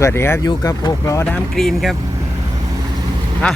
สวัสดีครับอยู่กับพกล้อน้ำกรีนครับอะ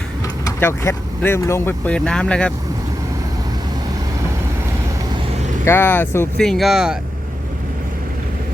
เจ้าแคทเริ่มลงไปเปิดน้ำแล้วครับ ก็สูบซิ่งก็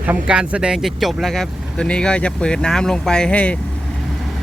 ทำการแสดงจะจบแล้วครับ ตัวนี้ก็จะเปิดน้ำลงไปให้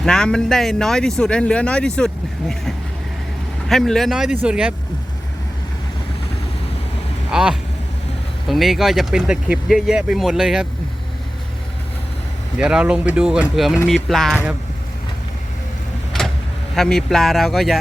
น้ำมันได้น้อยที่สุดให้เหลือน้อยที่สุด ให้มันเหลือน้อยที่สุดครับอ๋อตรงนี้ก็จะเป็นตะเข็บเยอะแยะไปหมดเลยครับ เดี๋ยวเราลงไปดูก่อนเผื่อมันมีปลาครับ ถ้ามีปลาเราก็จะ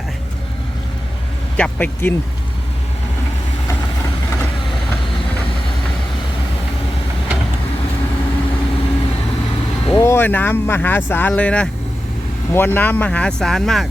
จับไปกิน โอ้ยน้ำมหาศาลเลยนะ มวลน้ำมหาศาลมาก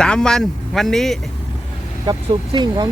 สามวันวันนี้กับสูบซิ่งของ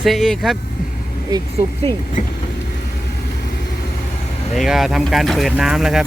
เซเอครับ อีกสูบซิ่งนี่ก็ทำการเปิดน้ำแล้วครับ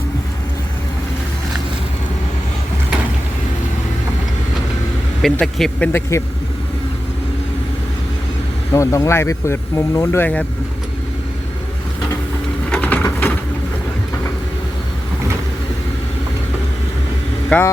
เป็นตะเข็บเป็นตะเข็บโน่นต้องไล่ไปเปิดมุมนู้นด้วยครับ ก็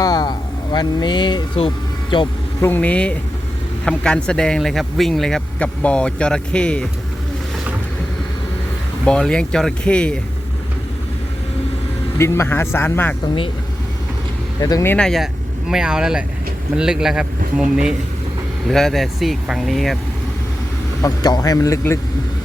วันนี้สูบจบพรุ่งนี้ทำการแสดงเลยครับวิ่งเลยครับกับบ่อจระเข้ บ่อเลี้ยงจระเข้ดินมหาศาลมากตรงนี้ แต่ตรงนี้น่าจะไม่เอาแล้วแหละ มันลึกแล้วครับ มุมนี้เหลือแต่ซีกฝั่งนี้ครับต้องเจาะให้มันลึกๆ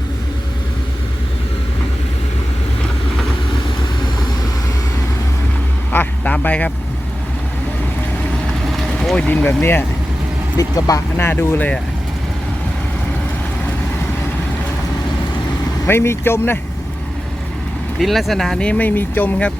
อะตามไปครับ โอ้ยดินแบบเนี้ยติดกระบะหน้าดูเลยอะ่ะ ไม่มีจมนะ ดินลักษณะนี้ไม่มีจมครับ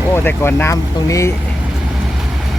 โอ้ แต่ก่อนน้ำตรงนี้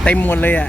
เต็มหมดเลยอะ่ะ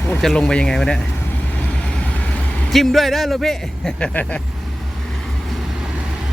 โอ้ จะลงไปยังไงวะเนี่ย จิ้มด้วยนะลูกพี่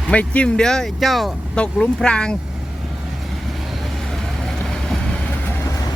ไม่จิ้มเดี๋ยว เจ้าตกหลุมพราง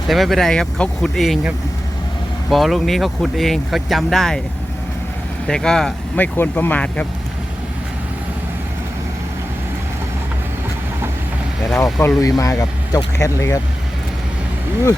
แต่ไม่เป็นไรครับ เขาขุดเองครับ บ่อลูกนี้เขาขุดเองเขาจำได้ แต่ก็ไม่ควรประมาทครับ แต่เราก็ลุยมากับเจ้าแคทเลยครับอื้อ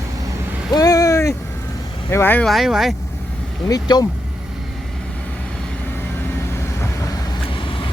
เอ้ยไม่ไหวไม่ไหวไม่ไหวตรงนี้จม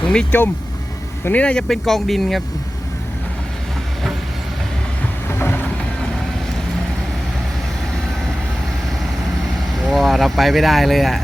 ตรงนี้จมตรงนี้น่าจะเป็นกองดินครับ ว้า เราไปไม่ได้เลยอะ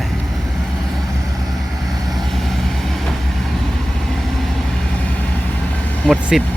หมดสิทธิ์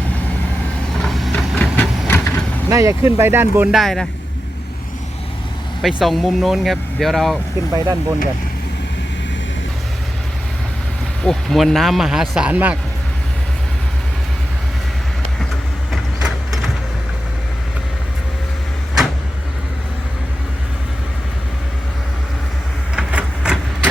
น่าจะขึ้นไปด้านบนได้นะ ไปส่องมุมโน้นครับ เดี๋ยวเราขึ้นไปด้านบนกันโอ้มวลน้ำมหาศาลมาก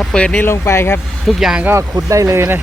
ถ้าเปิดนี้ลงไปครับ ทุกอย่างก็ขุดได้เลยนะ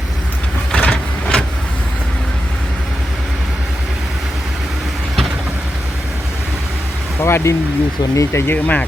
เพราะว่าดินอยู่ส่วนนี้จะเยอะมาก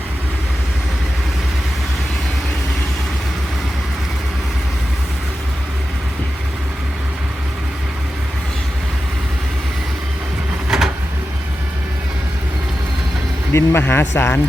ดินมหาศาล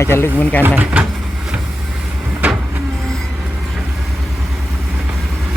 าจะลึกเหมือนกันนะ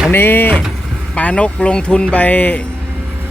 อันนี้ปานกลงทุนไป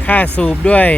ค่าสูบด้วย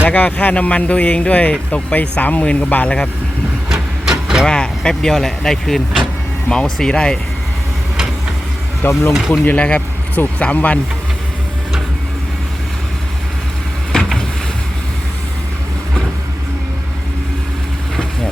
แล้วก็ค่าน้ำมันตัวเองด้วยตกไปสามหมื่นกว่าบาทแล้วครับ แต่ว่าแป๊บเดียวแหละได้คืนเหมาสีไร่จมลงทุนอยู่แล้วครับ สูบสามวัน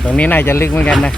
ตรงนี้น่าจะลึกเหมือนกันนะ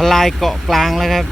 ทลายเกาะกลางแล้วครับ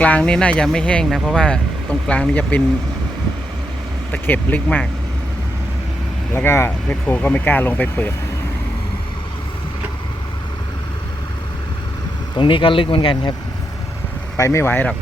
กลางนี่น่าจะไม่แห้งนะ เพราะว่าตรงกลางนี่จะเป็นตะเข็บลึกมาก แล้วก็แมคโครก็ไม่กล้าลงไปเปิด ตรงนี้ก็ลึกเหมือนกันครับ ไปไม่ไหวหรอก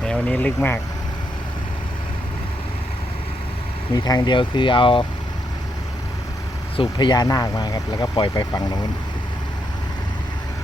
แนวนี้ลึกมาก มีทางเดียวคือเอาสูบพญานาคมาครับ แล้วก็ปล่อยไปฝั่งโน้น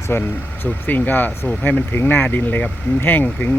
ส่วนสูบซิ่งก็สูบให้มันถึงหน้าดินเลยครับมันแห้งถึง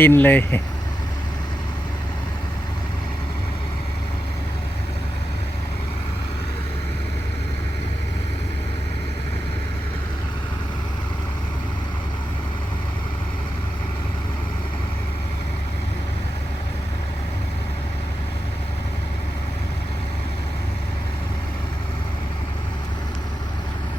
ดินเลย